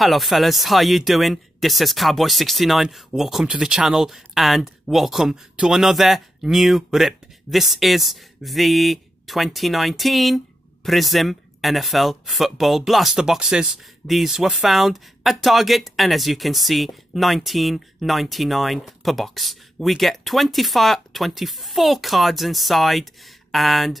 Hello fellas, how you doing? This is Cowboy69. Welcome to the channel and welcome to another new rip. This is the 2019 Prizm NFL football blaster boxes. These were found at Target and as you can see, 19.99 per box. We get 25, 24 cards inside and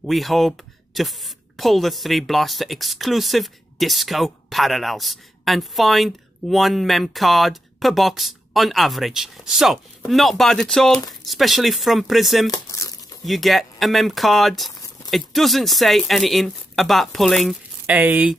we hope to pull the three blaster exclusive disco parallels and find one mem card per box on average. So, not bad at all, especially from Prizm. You get a mem card. It doesn't say anything about pulling a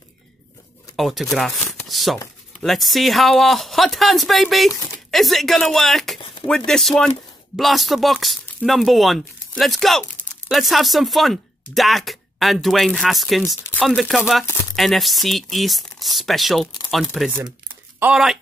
autograph. So, let's see how our hot hands, baby, is it gonna work with this one? Blaster box number one. Let's go. Let's have some fun. Dak and Dwayne Haskins on the cover. NFC East special on Prizm. Alright,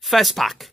first pack.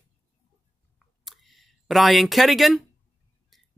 Ryan Kerrigan,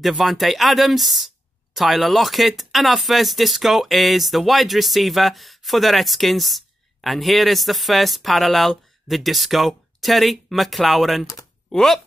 Davante Adams, Tyler Lockett, and our first disco is the wide receiver for the Redskins. And here is the first parallel, the disco, Terry McLaurin. Whoop!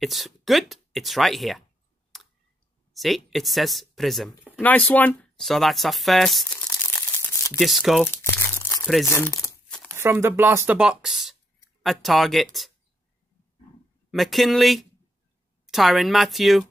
It's good. It's right here. See, it says Prizm. Nice one. So that's our first disco prism from the blaster box at Target. McKinley, Tyrann Mathieu,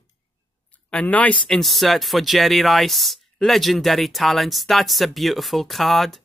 a nice insert for Jerry Rice, legendary talents. That's a beautiful card.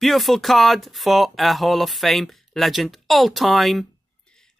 Beautiful card for a Hall of Fame legend all time.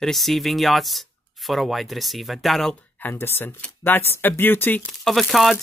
Receiving yards for a wide receiver, Darrell Henderson. That's a beauty of a card.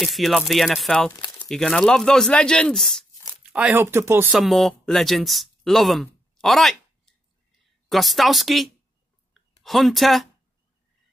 If you love the NFL, you're going to love those legends. I hope to pull some more legends. Love them. All right. Gostkowski, Hunter,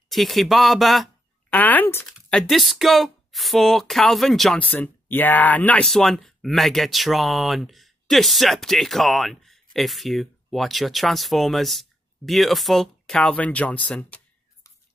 Tiki Barber, and a disco for Calvin Johnson. Yeah, nice one. Megatron, Decepticon. If you watch your Transformers, beautiful Calvin Johnson.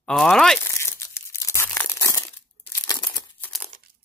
All right.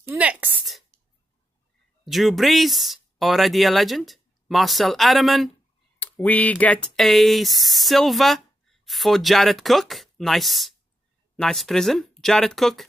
Next, Drew Brees, already a legend. Marcell Ateman. We get a silver for Jared Cook. Nice, nice prism. Jared Cook,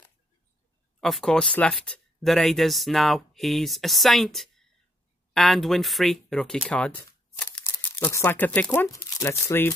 of course, left the Raiders. Now he's a Saint. And Winfree, rookie card. Looks like a thick one. Let's leave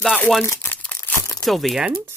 that one till the end.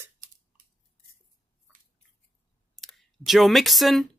Joe Mixon,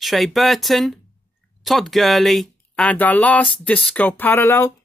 Trey Burton, Todd Gurley, and our last disco parallel.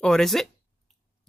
Or is it?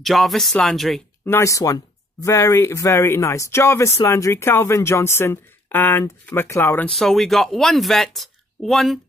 Jarvis Landry. Nice one. Very, very nice. Jarvis Landry, Calvin Johnson, and McLeod. And So we got one vet, one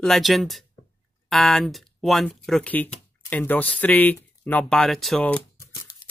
legend, and one rookie in those three. Not bad at all.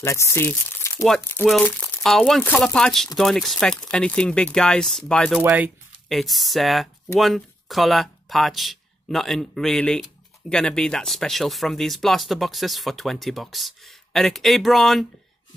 Let's see what will uh, one color patch. Don't expect anything big, guys. By the way, it's uh, one color patch. Nothing really gonna be that special from these blaster boxes for 20 bucks. Eric Ebron,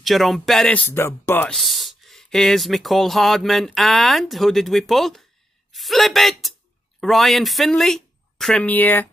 Jerome Bettis, the bus. Here's Mecole Hardman, and who did we pull? Flip it! Ryan Finley, Premier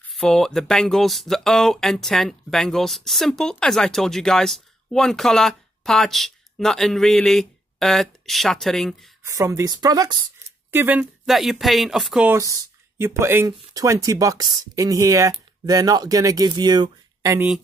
for the Bengals, the O and 10 Bengals. Simple, as I told you guys. One color, patch, nothing really earth shattering from these products. Given that you're paying, of course, you're putting 20 bucks in here, they're not going to give you any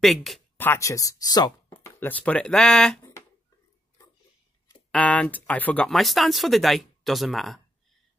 big patches. So, let's put it there. And I forgot my stance for the day. Doesn't matter.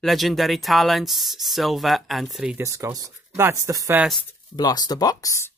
Legendary Talents, Silver, and three discos. That's the first blaster box.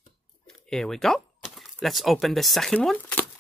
Here we go. Let's open the second one.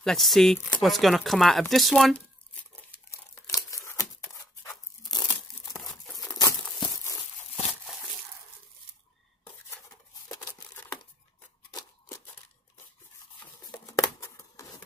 Let's see what's going to come out of this one.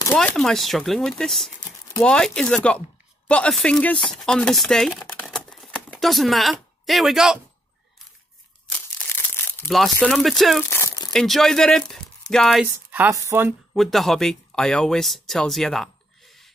Why am I struggling with this? Why is I got butterfingers on this day? Doesn't matter. Here we go. Blaster number two. Enjoy the rip. Guys, have fun with the hobby. I always tells you that.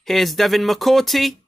Here's Devin McCourty,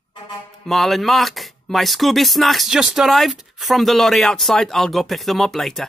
Marlon Mack. My Scooby snacks just arrived from the lorry outside. I'll go pick them up later.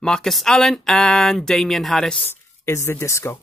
Marcus Allen, and Damien Harris is the disco.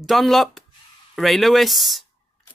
Dunlap, Ray Lewis,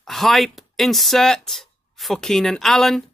Hype insert for Keenan Allen.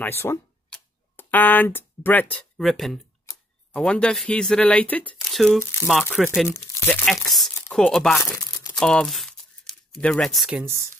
Nice one. And Brett Rypien. I wonder if he's related to Mark Rypien, the ex quarterback of the Redskins.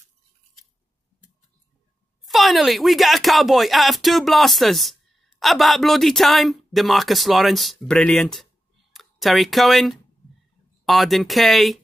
Finally, we get a cowboy out of two blasters. About bloody time. Demarcus Lawrence, brilliant. Tarik Cohen, Arden Key,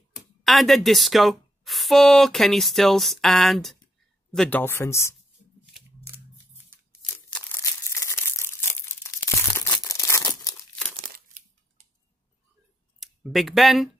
and a disco for Kenny Stills and the Dolphins. Big Ben,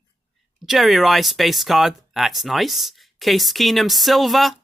Jerry Rice base card, that's nice. Case Keenum Silver,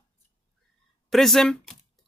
Prizm,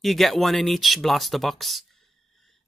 you get one in each blaster box.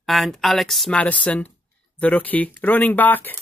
And Alex Mattison, the rookie running back,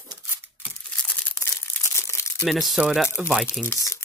Minnesota Vikings.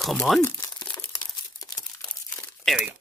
Come on. There we go.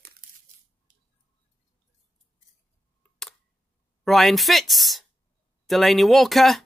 Ryan Fitz, Delanie Walker,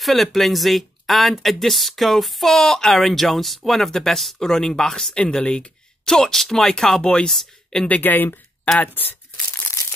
Philip Lindsay, and a disco for Aaron Jones, one of the best running backs in the league. Torched my Cowboys in the game at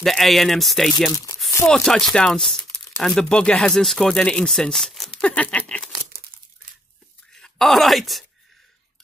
the AT&T Stadium. Four touchdowns, and the bugger hasn't scored anything since. All right.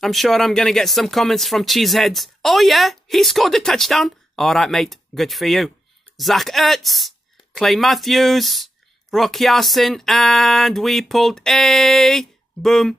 I'm sure I'm going to get some comments from Cheeseheads. Oh, yeah, he scored a touchdown. All right, mate. Good for you. Zach Ertz, Clay Matthews, Ya-Sin, and we pulled a boom.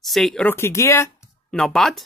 See, rookie gear, not bad.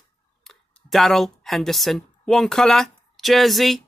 Darrell Henderson, one color, jersey,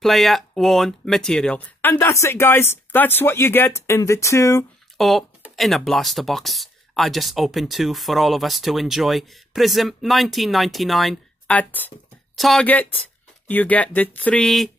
player worn material. And that's it, guys. That's what you get in the two or in a blaster box. I just opened two for all of us to enjoy. Prizm 1999 at Target. You get the three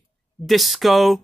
disco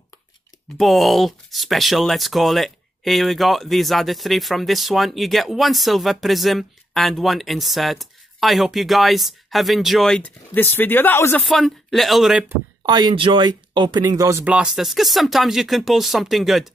ball special, let's call it. Here we go. These are the three from this one. You get one silver prism and one insert. I hope you guys have enjoyed this video. That was a fun little rip. I enjoy opening those blasters because sometimes you can pull something good.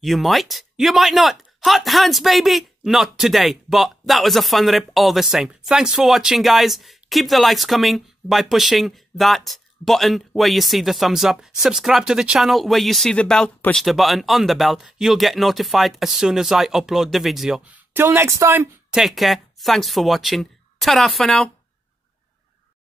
You might, you might not. Hot hands, baby! Not today, but that was a fun rip all the same. Thanks for watching, guys. Keep the likes coming by pushing that button where you see the thumbs up. Subscribe to the channel where you see the bell. Push the button on the bell. You'll get notified as soon as I upload the video. Till next time, take care. Thanks for watching. Ta-ra for now.